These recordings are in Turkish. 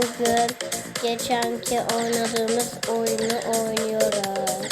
bugün geçenki oynadığımız oyunu oynuyoruz.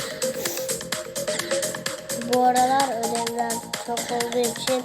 Bu aralar ödevler çok olduğu için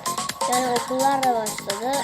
yani okullar da başladı.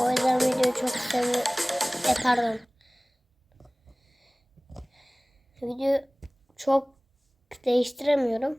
O yüzden videoyu çok sevi... E pardon. Video çok değiştiremiyorum.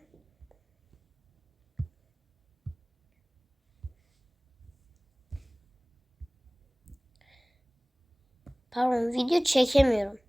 Pardon video çekemiyorum.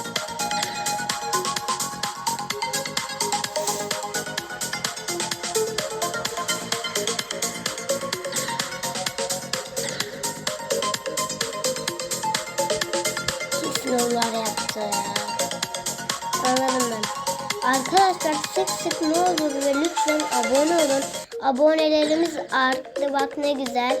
Arkadaşlar sık sık ne olur ve lütfen abone olun. Abonelerimiz arttı bak ne güzel.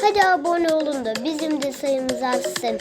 Hadi abone olun da bizim de sayımız artsın.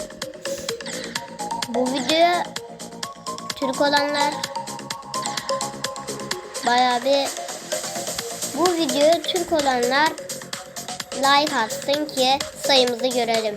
Bu videoya Türk olanlar bayağı bir bu videoya Türk olanlar like atsın ki sayımızı görelim.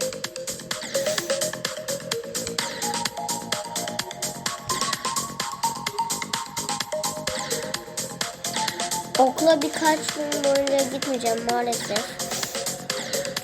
Okula birkaç gün boyunca gitmeyeceğim maalesef.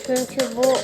Çünkü bu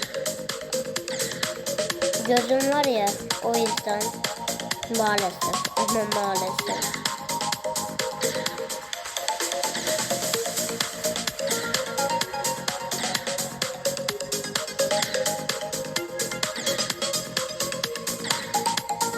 gözüm var ya o yüzden maalesef ama maalesef.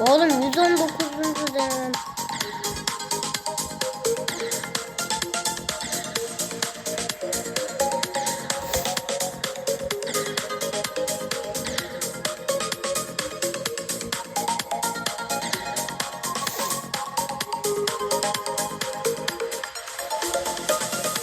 Oğlum 119. denem.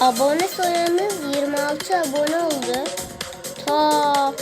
Abone sayımız 26 abone oldu. Ta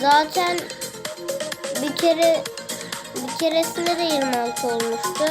zaten bir kere bir keresinde de 26 olmuştu.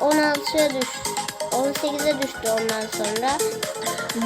16'ya düştü. 18'e düştü ondan sonra.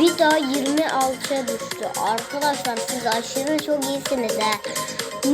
Bir daha 26'ya düştü. Arkadaşlar siz aşırı çok iyisiniz he.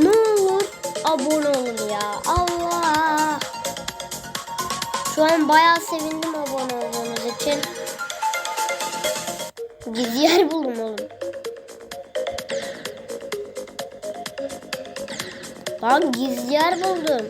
Ne olur abone olun ya. Allah. Şu an bayağı sevindim abone olduğunuz için. Gizli yer buldum oğlum. Lan gizli yer buldum.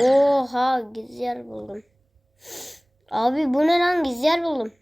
Oha gizli yer buldum. Abi bu ne lan gizli yer buldum.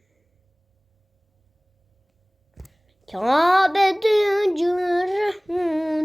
Kabe diyor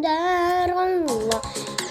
der Allah.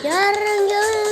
Yarın gökini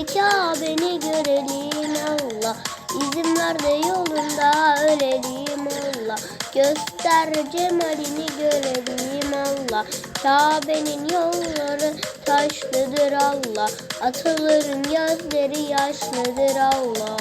De Kabe'ni görelim Allah. İzin ver de yolunda ölelim Allah. Göster cemalini görelim Allah. Kabe'nin yolları taşlıdır Allah. Ataların gözleri yaşlıdır Allah.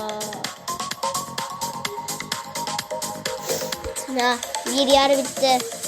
Ha, bir yer bitti.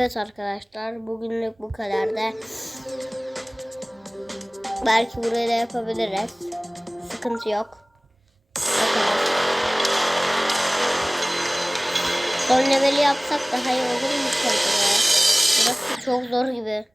Evet arkadaşlar bugünlük bu kadar da. Belki buraya da yapabiliriz. Sıkıntı yok. Son level yapsak daha iyi olur mu? Burası çok zor gibi.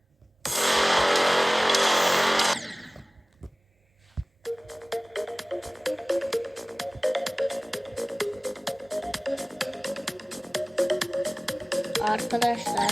Arkadaşlar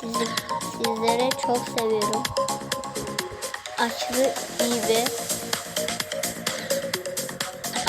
sizi, sizleri çok seviyorum. Aşırı iyi bir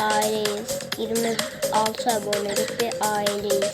aileyiz. 26 abonelik bir aileyiz.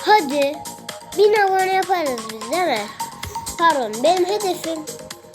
Hadi bin abone yaparız biz değil mi? Pardon benim hedefim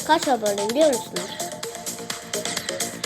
kaç abone biliyor musunuz?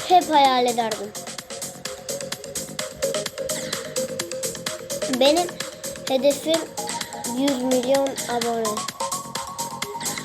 Hep hayal ederdim. Benim hedefim 100 milyon abone.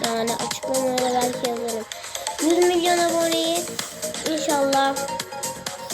Yani açıklamaya belki yazarım. 100 milyon aboneyi inşallah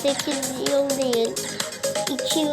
8 yıl değil 2 yıl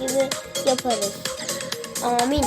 gibi yaparız. Amin.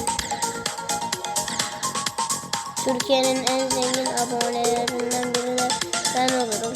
Türkiye'nin en zengin abonelerinden biri de ben olurum.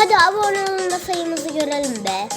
Hadi abone olun da sayımızı görelim be.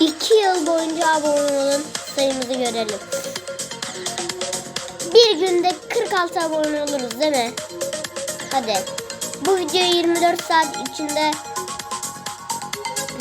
İki yıl boyunca abone olun sayımızı görelim. Bir günde 46 abone oluruz değil mi? Hadi. Bu video 24 saat içinde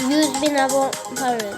100 bin abone pardon.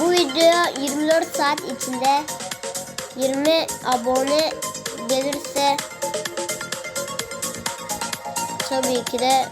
Bu videoya 24 saat içinde 20 abone gelirse tabii ki de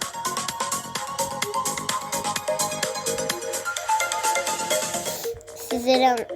sizlere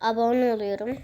abone oluyorum.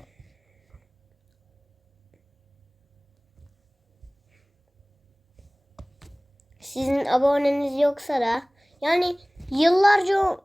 Sizin aboneniz yoksa da yani yıllarca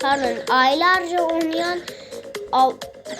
pardon aylarca oynayan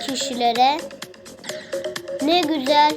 kişilere ne güzel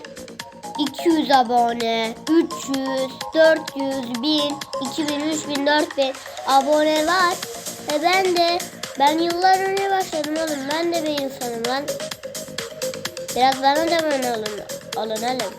200 abone, 300, 400, 1000, 2000, 3000, 4000 abone var. E ben de ben yıllar önce başladım oğlum. Ben de bir insanım lan. Biraz bana da olun. Olun oğlum.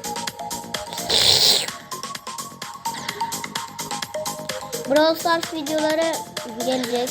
Brawl Stars videoları gelecek.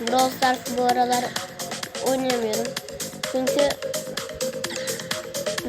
Brawl Stars bu aralar oynamıyorum. Çünkü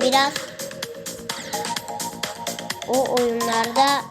biraz o oyunlarda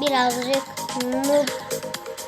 birazcık noob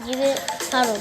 gibi pardon.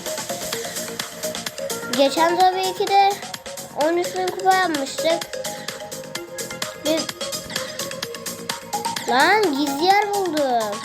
Geçen tabii ki de 13 bin kupa yapmıştık. Bir... Lan gizli yer buldum.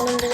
Oğlum bir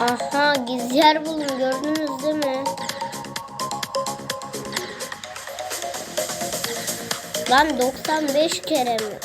Aha gizli yer buldum gördünüz değil mi? Lan 95 kere mi?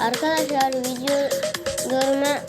Arkadaşlar videolarıma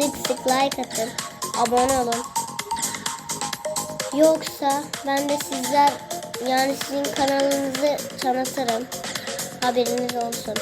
sık sık like atın. Abone olun. Yoksa ben de sizler yani sizin kanalınızı tanıtırım. Haberiniz olsun.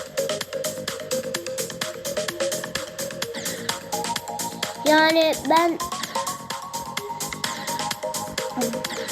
Yani ben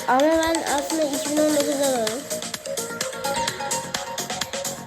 ama ben aslında 2019'da doğdum.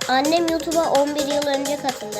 Annem YouTube'a 11 yıl önce katıldı.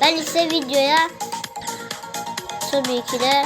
Ben ise videoya tabii ki de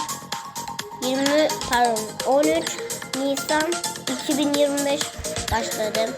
20 pardon 13 Nisan 2025 başladım.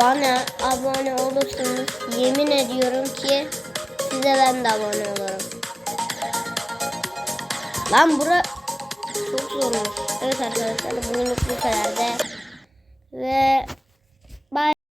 Bana abone olursanız yemin ediyorum ki size ben de abone olurum. Lan bura çok zormuş. Evet arkadaşlar bugünlük bu kadar. Ve